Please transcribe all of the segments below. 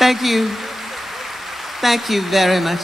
Thank you. Thank you very much.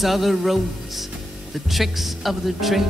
These are the roads, the tricks of the trade,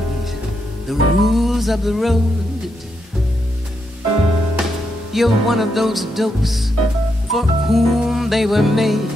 the rules of the road. You're one of those dopes for whom they were made,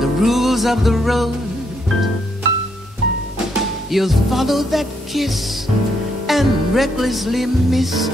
the rules of the road. You'll follow that kiss and recklessly miss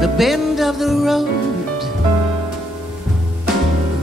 the bend of the road.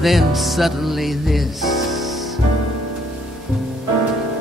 Then suddenly this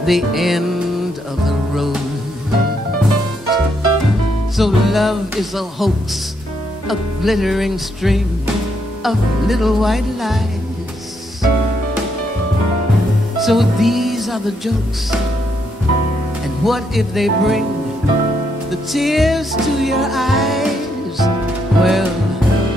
the end So love is a hoax, a glittering string of little white lies. So these are the jokes, and what if they bring the tears to your eyes? Well,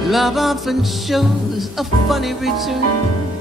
love often shows a funny return.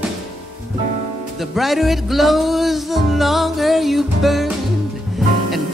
The brighter it glows, the longer you burn.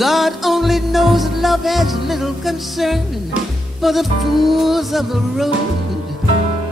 God only knows love has little concern for the fools of the road.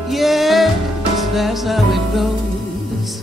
Yes, that's how it goes.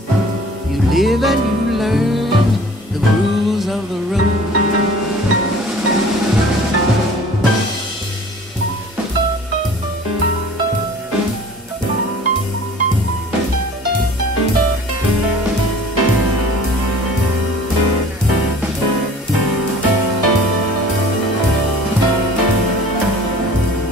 You live and you learn the rules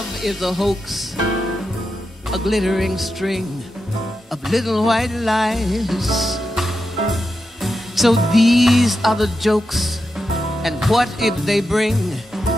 love is a hoax, a glittering string of little white lies. So these are the jokes, and what if they bring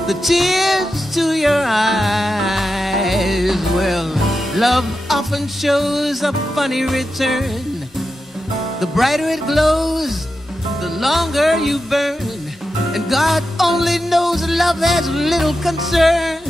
the tears to your eyes? Well, love often shows a funny return. The brighter it glows, the longer you burn. And God only knows love has little concern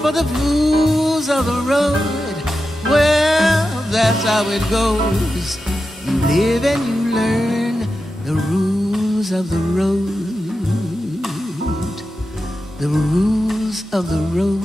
for the fools of the road. Well, that's how it goes. You live and you learn the rules of the road. The rules of the road.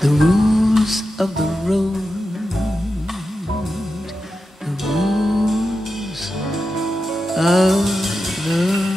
The rules of the road. The rules of the